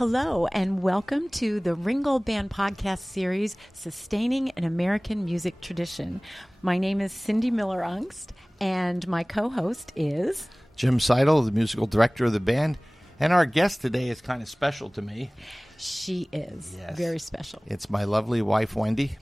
Hello, and welcome to the Ringgold Band podcast series, Sustaining an American Music Tradition. My name is Cindy Miller Ungst, and my co host is Jim Seidel, the musical director of the band. And our guest today is kind of special to me. She is Yes. very special. It's my lovely wife, Wendy.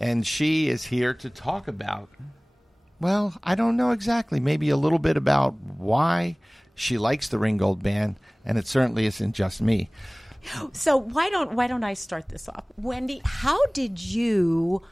And she is here to talk about, well, I don't know exactly, maybe a little bit about why she likes the Ringgold Band. And it certainly isn't just me. So why don't why don't I start this off, Wendy? How did you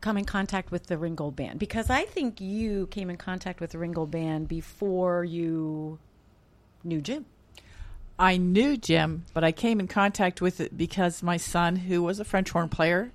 come in contact with the Ringgold Band? Because I think you came in contact with the Ringgold Band before you knew Jim. I knew Jim, but I came in contact with it because my son, who was a French horn player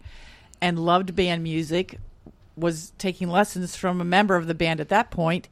and loved band music, was taking lessons from a member of the band at that point,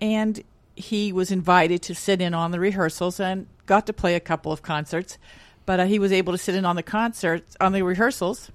and he was invited to sit in on the rehearsals and got to play a couple of concerts. But uh, he was able to sit in on the concerts, on the rehearsals,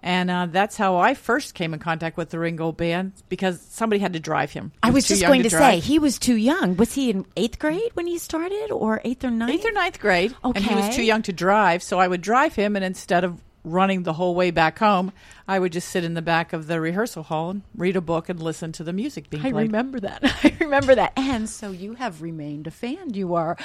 and uh, that's how I first came in contact with the Ringgold Band because somebody had to drive him. He I was too just going to, say he was too young. Was he in eighth grade when he started, or eighth or ninth? eighth or ninth grade, Okay. and he was too young to drive. So I would drive him, and instead of running the whole way back home, I would just sit in the back of the rehearsal hall and read a book and listen to the music being I played. remember that. I remember that. And so you have remained a fan. You are,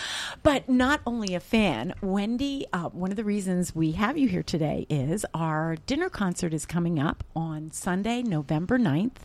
but not only a fan. Wendy, uh, one of the reasons we have you here today is our dinner concert is coming up on Sunday, November 9th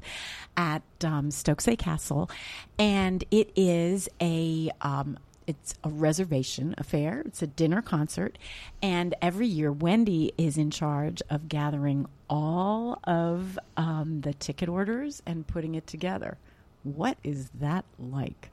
at um, Stokesay Castle, and it is a um, it's a reservation affair. It's a dinner concert, and every year Wendy is in charge of gathering all of um, the ticket orders and putting it together. What is that like?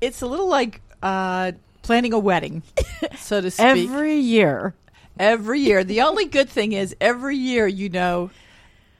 It's a little like uh, planning a wedding, so to speak. Every year, every year. The only good thing is every year you know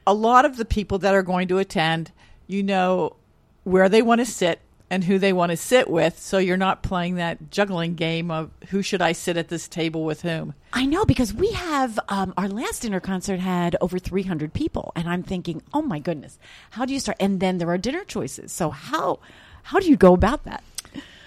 a lot of the people that are going to attend, you know where they want to sit and who they want to sit with, so you're not playing that juggling game of who should I sit at this table with whom. I know because we have um, our last dinner concert had over 300 people, and I'm thinking, oh my goodness, how do you start? And then there are dinner choices. So how how do you go about that?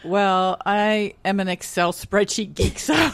Well, I am an Excel spreadsheet geek, so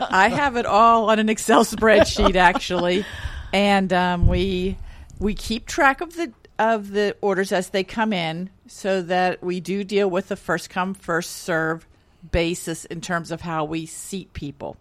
I have it all on an Excel spreadsheet actually, and um, we we keep track of the of the orders as they come in, so that we do deal with the first come first serve basis in terms of how we seat people,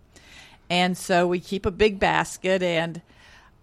and so we keep a big basket, and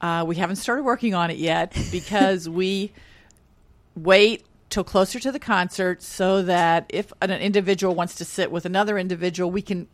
uh, we haven't started working on it yet because we wait till closer to the concert so that if an individual wants to sit with another individual, we can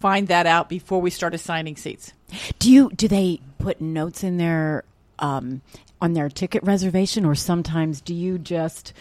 find that out before we start assigning seats. Do you do they put notes in their um, on their ticket reservation, or sometimes do you just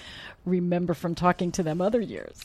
remember from talking to them other years?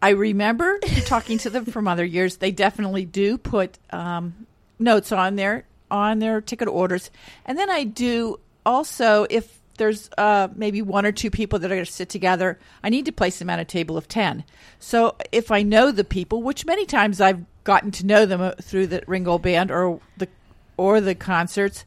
I remember talking to them from other years. They definitely do put um, notes on their on their ticket orders, and then I do also if there's uh, maybe one or two people that are going to sit together, I need to place them at a table of ten. So if I know the people, which many times I've gotten to know them uh, through the Ringgold Band or the or the concerts,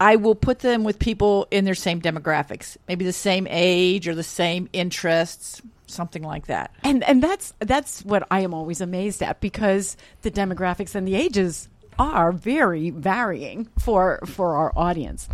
I will put them with people in their same demographics, maybe the same age or the same interests, something like that. And and that's that's what I am always amazed at because the demographics and the ages are very varying for for our audience.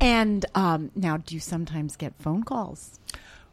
And um, now, do you sometimes get phone calls?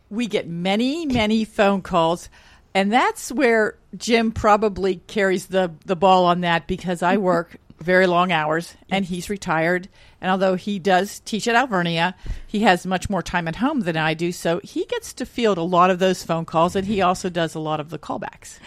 we get many, many phone calls. And that's where Jim probably carries the, the ball on that because I work very long hours and he's retired. And although he does teach at Alvernia, he has much more time at home than I do. So he gets to field a lot of those phone calls and he also does a lot of the callbacks.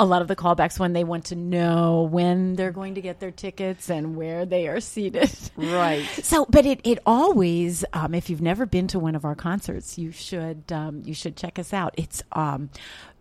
A lot of the callbacks when they want to know when they're going to get their tickets and where they are seated. Right. So, but it, it always, um, if you've never been to one of our concerts, you should um, you should check us out. It's um,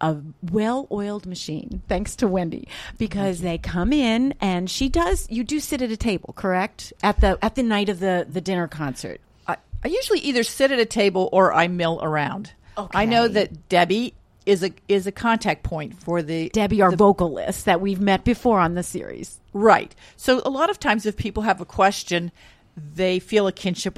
a well oiled machine, thanks to Wendy, because they come in and she does. You do sit at a table, correct? At the at the night of the the dinner concert. I, I usually either sit at a table or I mill around. Okay. I know that Debbie is a is a contact point for the Debbie, our vocalist that we've met before on the series. Right. So a lot of times, if people have a question, they feel a kinship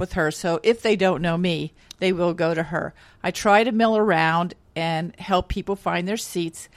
with her. So if they don't know me, they will go to her. I try to mill around and help people find their seats.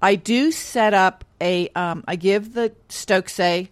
I do set up a. Um, I give the Stokesay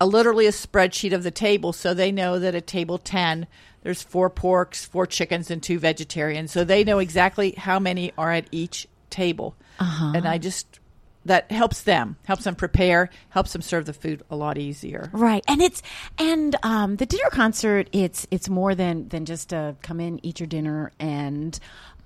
a literally a spreadsheet of the table, so they know that at table ten there's four porks, four chickens, and two vegetarians. So they know exactly how many are at each table. Uh-huh. And I just that helps them, helps them prepare, helps them serve the food a lot easier. Right, and it's and um, the dinner concert. It's it's more than than just to come in, eat your dinner, and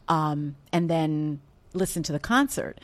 um, and then listen to the concert.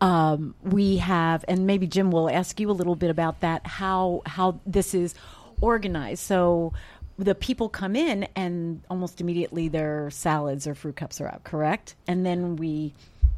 Um, we have, and maybe Jim will ask you a little bit about that. How how this is organized. So the people come in, and almost immediately their salads or fruit cups are out. Correct, and then we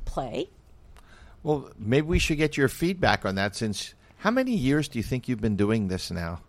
play. Well, maybe we should get your feedback on that since how many years do you think you've been doing this now?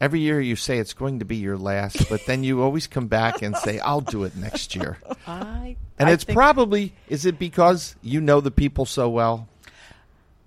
Every year you say it's going to be your last, but then you always come back and say, I'll do it next year. I And I it's think probably, is it because you know the people so well?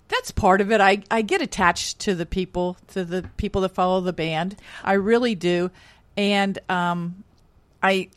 that's part of it. I, I get attached to the people, to the people that follow the band. I really do, and um, I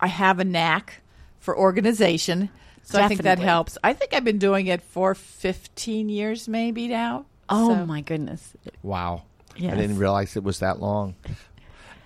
I have a knack for organization, so I think that helps. I think I've been doing it for fifteen years, maybe now. Oh So- my goodness! Wow. Yes. I didn't realize it was that long.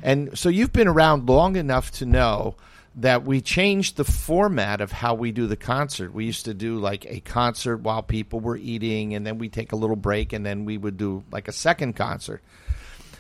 And so you've been around long enough to know that we changed the format of how we do the concert. We used to do like a concert while people were eating, and then we take a little break, and then we would do like a second concert.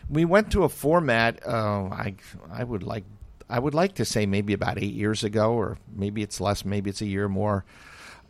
We went to a format. Uh, I I would like I would like to say maybe about eight years ago, or maybe it's less, maybe it's a year more.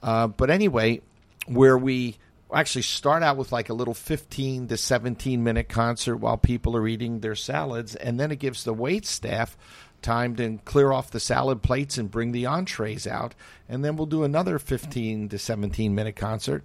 Uh, but anyway, where we actually start out with like a little 15 to 17 minute concert while people are eating their salads, and then it gives the wait staff time to clear off the salad plates and bring the entrees out, and then we'll do another 15 to 17 minute concert,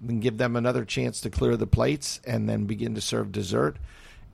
then give them another chance to clear the plates, and then begin to serve dessert.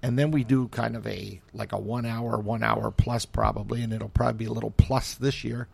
And then we do kind of a like a one hour, one hour plus probably, and it'll probably be a little plus this year.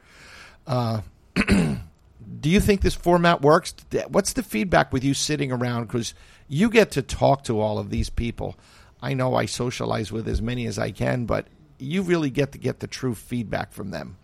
Uh, Do you think this format works? What's the feedback with you sitting around? Because you get to talk to all of these people. I know I socialize with as many as I can, but you really get to get the true feedback from them.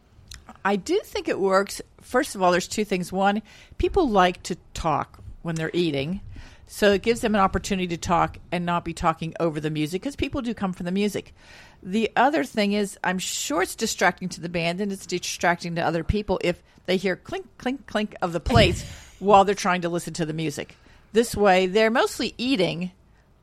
I do think it works. First of all, there's two things. One, people like to talk when they're eating. So it gives them an opportunity to talk and not be talking over the music because people do come from the music. The other thing is, I'm sure it's distracting to the band and it's distracting to other people if they hear clink, clink, clink of the plates while they're trying to listen to the music. This way, they're mostly eating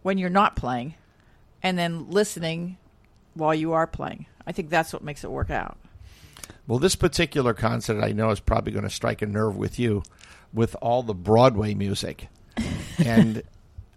when you're not playing and then listening while you are playing. I think that's what makes it work out. Well, this particular concert I know is probably going to strike a nerve with you with all the Broadway music. and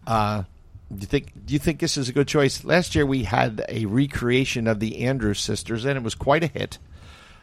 uh, do you think do you think this is a good choice? Last year we had a recreation of the Andrews Sisters, and it was quite a hit.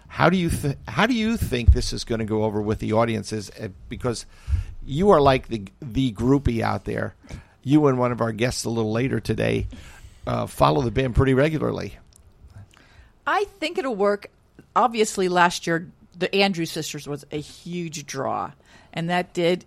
How do you th- how do you think this is going to go over with the audiences? Uh, Because you are like the the groupie out there. You and one of our guests a little later today uh, follow the band pretty regularly. I think it'll work. Obviously, last year the Andrews Sisters was a huge draw, and that did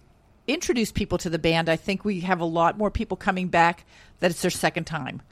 introduce people to the band. I think we have a lot more people coming back that it's their second time.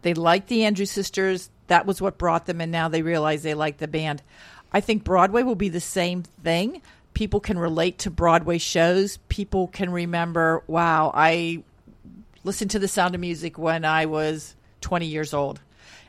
They like the Andrews Sisters. That was what brought them, and now they realize they like the band. I think Broadway will be the same thing. People can relate to Broadway shows. People can remember, wow, I listened to the sound of music when I was 20 years old,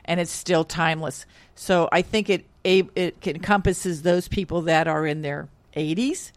and it's still timeless. So I think it it encompasses those people that are in their 80s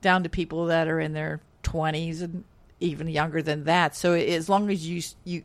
down to people that are in their 20s and even younger than that. So as long as you you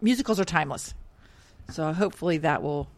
musicals are timeless. So hopefully that will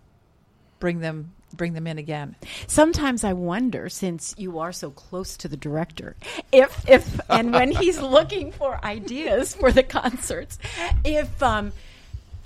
bring them bring them in again. Sometimes I wonder, since you are so close to the director, if if and when he's looking for ideas for the concerts, if um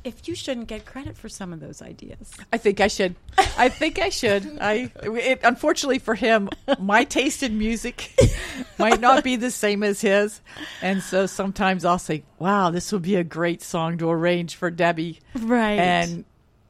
if you shouldn't get credit for some of those ideas. I think I should. I think I should. I it, unfortunately for him, my taste in music might not be the same as his, and so sometimes I'll say, "Wow, this would be a great song to arrange for Debbie," Right. and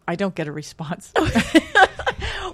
I don't get a response.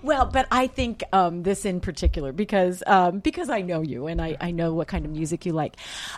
Well, but I think um, this in particular because um, because I know you and I, I know what kind of music you like.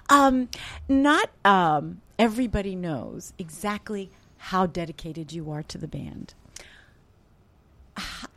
Um, not um, everybody knows exactly how dedicated you are to the band.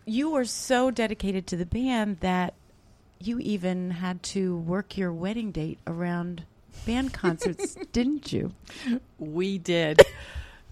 You are so dedicated to the band that you even had to work your wedding date around band concerts, didn't you? We did.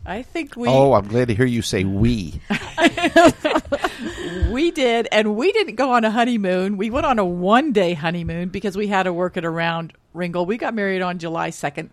I think we Oh, I'm glad to hear you say we. we did, and we didn't go on a honeymoon. We went on a one day honeymoon because we had to work it around Ringgold. We got married on July second,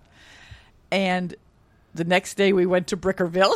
and the next day we went to Brickerville.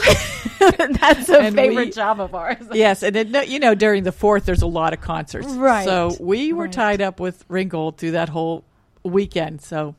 That's a And favorite we- job of ours. yes, and it, you know during the fourth, there's a lot of concerts, Right, So we were right. tied up with Ringgold through that whole weekend. So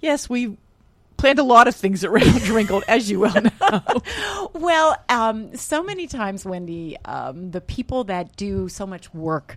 yes, we planned a lot of things around Ringgold, as you well know. Well, um, so many times, Wendy, um, the people that do so much work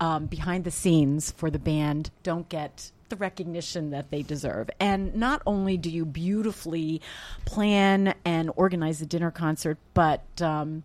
um, behind the scenes for the band don't get the recognition that they deserve. And not only do you beautifully plan and organize the dinner concert, but um,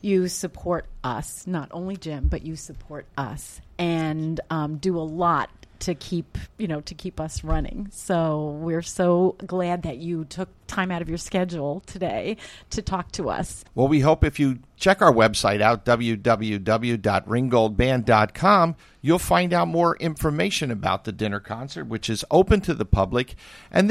you support us, not only Jim, but you support us and um, do a lot to keep you know to keep us running. So we're so glad that you took time out of your schedule today to talk to us. Well, we hope if you check our website out, www.ringgoldband.com, you'll find out more information about the dinner concert, which is open to the public. And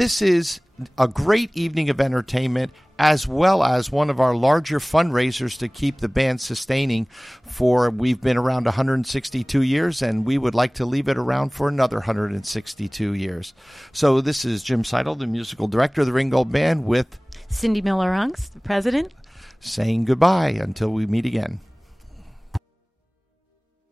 this is a great evening of entertainment, as well as one of our larger fundraisers to keep the band sustaining for we've been around 162 years, and we would like to leave it around for another 162 years. So this is Jim Seidel, the musical director of the Ringgold Band, with Cindy Miller Unks, the president. saying goodbye until we meet again.